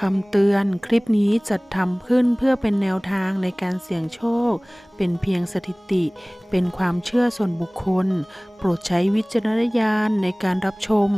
คำเตือนคลิปนี้จัดทำขึ้นเพื่อเป็นแนวทางในการเสี่ยงโชค เป็นเพียงสถิติ เป็นความเชื่อส่วนบุคคล โปรดใช้วิจารณญาณในการรับชม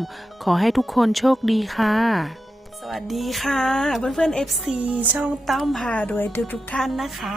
ขอให้ทุกคนโชคดีค่ะ สวัสดีค่ะเพื่อนๆ FC ช่องต้อมพารวยทุกทุกๆท่านนะคะ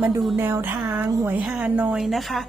มาดูแนวทางหวยฮานอยนะคะ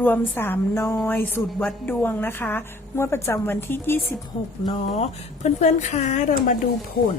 รวม 3 นอยสูตรวัดดวงนะคะงวดประจำวันที่ 26 เนาะเพื่อนๆคะเรามาดูผล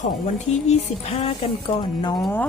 ของวันที่ 25 กันก่อนเนาะ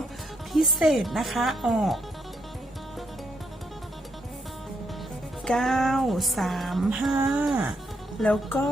พิเศษนะคะออก 9 3 5 แล้วก็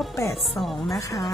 82 นะคะ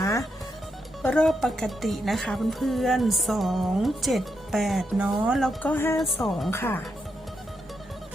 รอบปกตินะคะเพื่อนๆ2 7 8 เนาะแล้วก็ 52 ค่ะ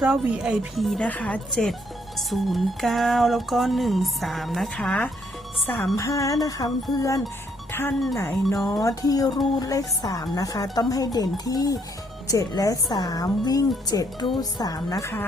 รอบ VIP นะคะ 7 0 9 แล้วก็ 13 นะคะ 35 นะคะเพื่อนๆ ท่านไหนเนาะที่รูดเลข 3 นะคะ ต้องให้เด่นที่ 7 และ 3 วิ่ง 7 รูด 3 นะคะ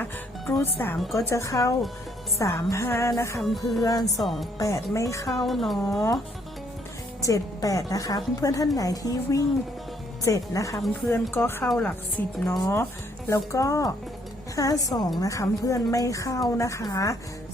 รูด 3 ก็จะเข้า 35 นะคะเพื่อน 28 ไม่เข้าเนาะ78 นะคะ เพื่อนๆท่านไหนที่วิ่ง 7 นะคะ เพื่อนๆก็เข้าหลัก 10 เนาะแล้วก็ 52 นะคะเพื่อนไม่เข้านะคะ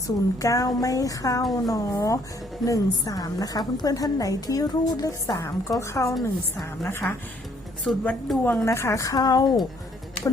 09 ไม่เข้าเนาะ13 นะคะ เพื่อนๆท่านไหนที่รูดเลข 3 ก็เข้า 13 นะคะ สุดวัดดวงนะคะเข้า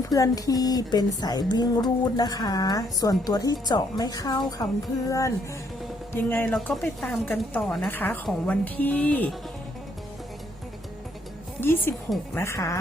เพื่อนๆที่เป็นสายวิ่งรูดนะคะ ส่วนตัวที่เจาะไม่เข้าค่ะเพื่อนๆยังไงเราก็ไปตามกันต่อนะคะของวันที่ 26 นะคะ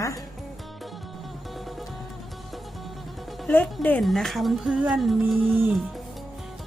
เลขเด่นนะคะเพื่อนๆมี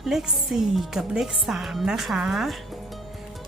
เลข 4 กับเลข 3 นะคะ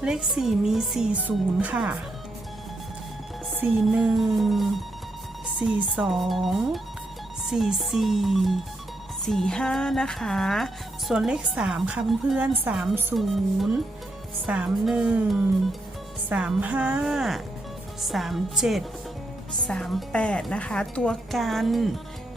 เลข 4 มี 40 ค่ะ 41 42 44สี่ห้านะคะ ส่วนเลขสามค่ะเพื่อนสามศูนย์สามหนึ่งสามห้าสามเจ็ดสามแปดนะคะ ตัวกัน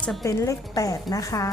จะเป็นเลขแปดนะคะ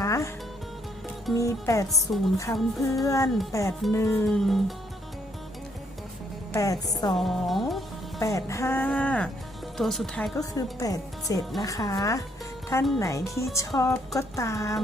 มีแปดศูนย์ค่ะเพื่อนแปดหนึ่งแปดสองแปดห้าตัวสุดท้ายก็คือ 87 นะคะ ท่านไหนที่ชอบก็ตาม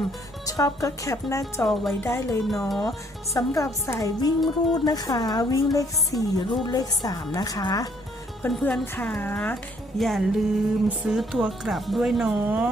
ชอบก็แคปหน้าจอไว้ได้เลยเนาะสำหรับสายวิ่งรูดนะคะ วิ่งเลข 4 รูดเลข 3 นะคะเพื่อนๆคะอย่าลืมซื้อตัวกลับด้วยเนาะ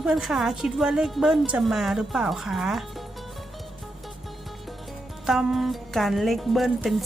เพื่อนๆคะคิดว่าเลขเบิ้ลจะมาหรือเปล่าคะต้องการเลขเบิ้ลเป็น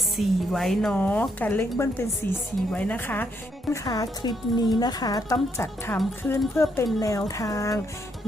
44 ไว้เนาะการเลขเบิ้ลเป็น 44 ไว้นะคะนะคะคลิปนี้นะคะต้องจัดทำขึ้นเพื่อเป็นแนวทาง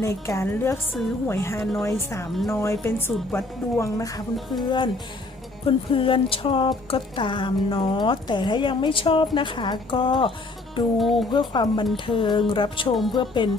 ในการเลือกซื้อหวยฮานอย3นอย เป็นสูตรวัดดวงนะคะเพื่อนๆเพื่อนๆชอบก็ตามเนาะแต่ถ้ายังไม่ชอบนะคะ ก็ดูเพื่อความบันเทิงรับชมเพื่อเป็น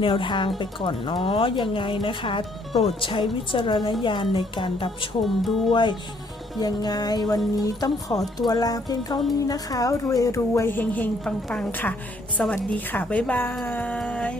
แนวทางไปก่อนเนาะยังไงนะคะ โปรดใช้วิจารณญาณในการรับชมด้วย ยังไงวันนี้ต้องขอตัวลาเพียงเท่านี้นะคะ รวยรวยเฮงเฮงๆปังๆค่ะ สวัสดีค่ะ บ๊ายบาย